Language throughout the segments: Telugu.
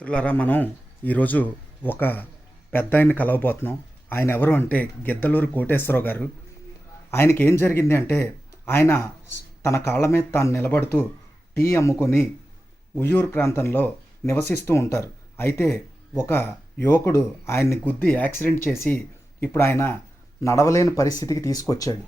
మిత్రులారా మనం ఈరోజు ఒక పెద్ద ఆయన్ని కలవబోతున్నాం. ఆయన ఎవరు అంటే గిద్దలూరు కోటేశ్వరరావు గారు. ఆయనకి ఏం జరిగింది అంటే ఆయన తన కాళ్ళ మీద తాను నిలబడుతూ టీ అమ్ముకొని ఉయ్యూరు ప్రాంతంలో నివసిస్తూ ఉంటారు. అయితే ఒక యువకుడు ఆయన్ని గుద్ది యాక్సిడెంట్ చేసి ఇప్పుడు ఆయన నడవలేని పరిస్థితికి తీసుకొచ్చాడు.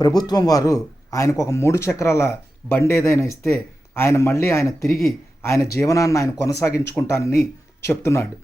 ప్రభుత్వం వారు ఆయనకు ఒక మూడు చక్రాల బండి ఏదైనా ఇస్తే ఆయన మళ్ళీ ఆయన తిరిగి ఆయన జీవనాన్ని ఆయన కొనసాగించుకుంటానని చెప్తున్నాడు.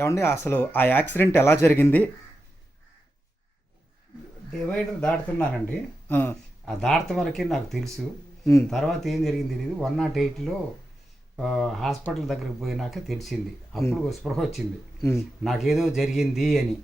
ఏమండి అసలు ఆ యాక్సిడెంట్ ఎలా జరిగింది? డివైడర్ దాటుతున్నానండి. ఆ, దాటత వరకే నాకు తెలుసు. తర్వాత ఏం జరిగింది తెలియదు వన్ నాట్ ఎయిట్లో హాస్పిటల్ దగ్గరికి పోయినాక తెలిసింది. అప్పుడు స్పృహ వచ్చింది. నాకేదో జరిగింది అని.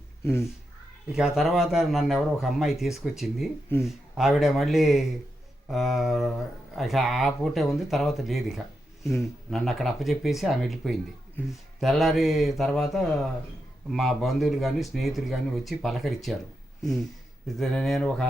ఇక ఆ తర్వాత నన్ను ఎవరో ఒక అమ్మాయి తీసుకొచ్చింది. ఆవిడ మళ్ళీ ఇక ఆ పూటే ఉంది తర్వాత లేదు ఇక. నన్ను అక్కడ అప్పచెప్పేసి ఆమె వెళ్ళిపోయింది. తెల్లారి తర్వాత మా బంధువులు కానీ స్నేహితులు కానీ వచ్చి పలకరించారు నేను ఒక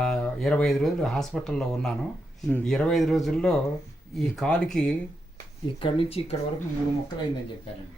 ఇరవై ఐదు రోజులు హాస్పిటల్లో ఉన్నాను. ఇరవై ఐదు రోజుల్లో ఈ కాలుకి ఇక్కడ నుంచి ఇక్కడ వరకు మూడు ముక్కలు అయిందని చెప్పారండి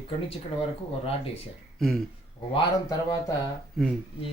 ఇక్కడ నుంచి ఇక్కడ వరకు ఒక రాడ్ వేశారు. వారం తర్వాత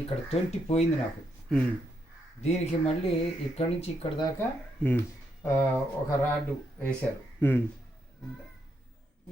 ఇక్కడ ట్వంటీ పోయింది నాకు. దీనికి మళ్ళీ ఇక్కడ నుంచి ఇక్కడ దాకా ఒక రాడ్ వేశారు.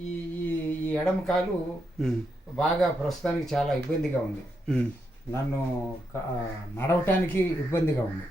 ఈ ఈ ఎడమ కాలు బాగా ప్రస్తుతానికి చాలా ఇబ్బందిగా ఉంది. నన్ను నడవటానికి ఇబ్బందిగా ఉంది.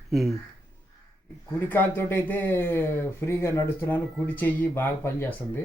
కుడి కాలుతో అయితే ఫ్రీగా నడుస్తున్నాను కుడి చెయ్యి బాగా పనిచేస్తుంది.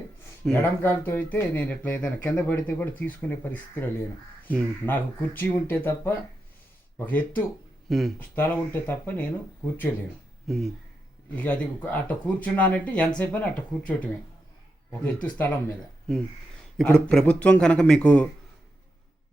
ఎడమ కాలుతో అయితే నేను ఇట్లా ఏదైనా కింద పడితే కూడా తీసుకునే పరిస్థితిలో లేను. నాకు కుర్చీ ఉంటే తప్ప ఒక ఎత్తు స్థలం ఉంటే తప్ప నేను కూర్చోలేను. ఉమ్, ఇక అది అట్ట కూర్చున్నానంటే ఎంతసేపు అని అట్ట కూర్చోటమే. ఒక ఎత్తు స్థలం మీద. ఇప్పుడు ప్రభుత్వం కనుక మీకు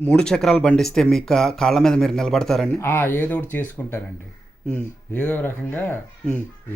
మూడు చక్రాలు బండిస్తే మీ కాళ్ళ మీద మీరు నిలబడతారండి? ఆ ఏదో ఒకటి చేసుకుంటానండి ఉమ్, ఏదో రకంగా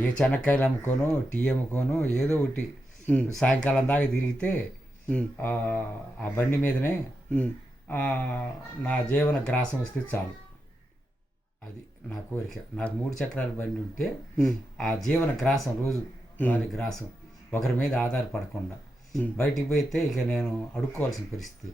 ఏ చెనక్కాయలు అమ్ముకోను టీ అమ్ముకోను ఏదో ఒకటి సాయంకాలం దాకా తిరిగితే ఆ బండి మీదనే నా జీవన గ్రాసం వస్తే చాలు. అది నా కోరిక. నాకు మూడు చక్రాల బండి ఉంటే ఆ జీవన గ్రాసం రోజు వారి గ్రాసం ఒకరి మీద ఆధారపడకుండా. బయటికి పోతే ఇక నేను అడుక్కోవాల్సిన పరిస్థితి.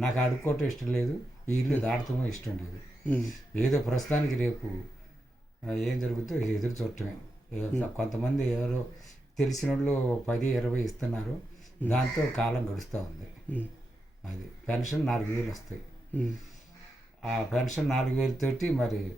నాకు అడుక్కోవటం ఇష్టం లేదు ఈ ఇల్లు దాటటమో ఇష్టం లేదు. ఏదో ప్రస్తుతానికి రేపు ఏం జరుగుతుందో ఎదురు చూడటమే. కొంతమంది ఎవరో తెలిసిన వాళ్ళు పది ఇరవై ఇస్తున్నారు. దాంతో కాలం గడుస్తూ ఉంది. అది పెన్షన్ నాలుగు వేలు వస్తాయి. ఆ పెన్షన్ నాలుగు వేలతోటి మరి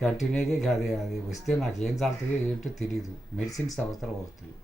కంటిన్యూగా అది అది వస్తే నాకు ఏం చాలుతుందో ఏంటో తెలియదు మెడిసిన్స్ అవసరం అవుతుంది.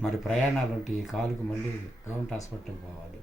మరి ప్రయాణాలు ఉంటాయి ఈ కాలుకి మళ్ళీ గవర్నమెంట్ హాస్పిటల్ పోవాలి.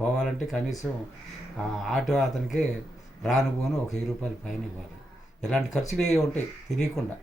పోవాలంటే కనీసం ఆ ఆటో అతనికి రాను పోను ఒక వెయ్యి రూపాయలు పైన ఇవ్వాలి. ఇలాంటి ఖర్చులు ఏ ఉంటాయి? తెలియకుండా.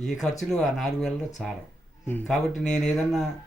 ఈ ఖర్చులు ఆ నాలుగు వేలలో చాలా. కాబట్టి నేను ఏదన్నా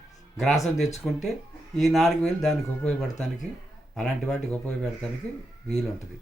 గ్రాసం తెచ్చుకుంటే ఈ నాలుగు వేలు దానికి ఉపయోగపడటానికి అలాంటి వాటికి ఉపయోగపడటానికి వీలు ఉంటుంది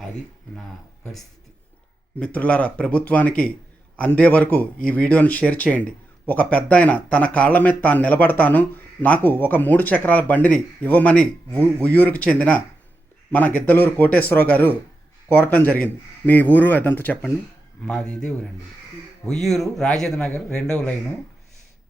అది నా పరిస్థితి. మిత్రులారా ప్రభుత్వానికి అందే వరకు ఈ వీడియోని షేర్ చేయండి. ఒక పెద్ద ఆయన తన కాళ్ళ మీద తాను నిలబడతాను నాకు ఒక మూడు చక్రాల బండిని ఇవ్వమని ఉయ్యూరుకు చెందిన మన గిద్దలూరు కోటేశ్వరరావు గారు కోరటం జరిగింది. మీ ఊరు అదంతా చెప్పండి. మాది ఇదే ఊరండి. ఉయ్యూరు రాజేంద్ర నగర్ రెండవ లైను.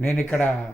నేను ఇక్కడ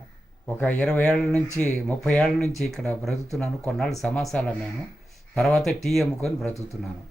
ఒక ఇరవై ఏళ్ళ నుంచి ముప్పై ఏళ్ళ నుంచి ఇక్కడ బ్రతుకుతున్నాను. కొన్నాళ్ళు సమాసాలు అన్నాను తర్వాత టీ అమ్ముకొని బ్రతుకుతున్నాను.